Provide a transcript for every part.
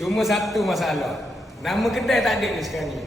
Cuma satu masalah. Nama kedai tak ada ni sekarang ni.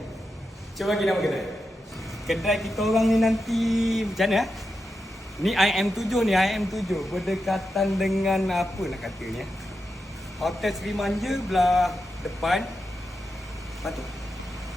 Cuba bagi nama kedai. Kedai kita orang ni nanti macam mana? eh? Ni IM7 ni, IM7. Berdekatan dengan apa nak katanya? Hotel Sri Manja belah depan. Lepas tu,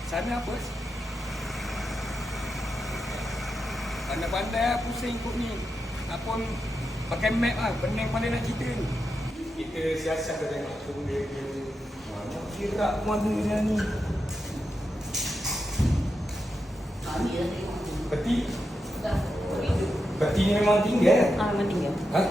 sana apa? Pandai-pandai lah pusing ikut ni. Apa pakai map lah, pening pandai nak cerita ni. Kita siasat dah tengok dia dia. Mana kira mana dia ni. Dah tengok. Peti, peti ni memang tinggal. Ah, memang tinggal. Ha?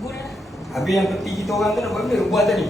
Boleh. Habis yang peti kita orang tu nak buat benda? Buat tadi.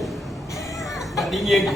Tak tinggi lagi.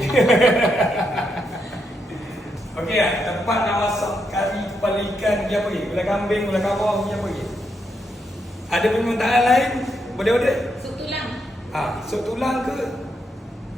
Okey lah, tempat nak masak kari kepala ikan dia apa lagi? Gula kambing, gula kawang dia apa lagi? Ada permintaan lain? Boleh-boleh? Sup tulang. Ha, so tulang ke?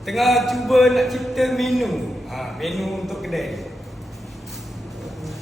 Tengah cuba nak cipta menu. Ha, menu untuk kedai ni.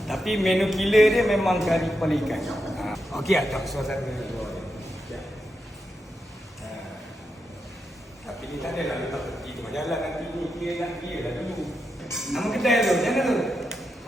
Tapi menu killer dia memang kari kepala ikan. Ha. Okey lah, tak suasana dua. Ya. Ha. Tapi ni tak adalah letak peti tu. Jalan nanti ni, kira nak kira dah dulu. Nama kedai tu, macam mana tu?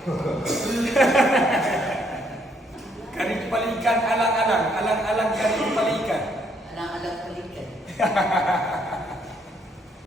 kari kepala ikan alang-alang. Alang-alang kari kepala ikan. Anak-anak pelikan.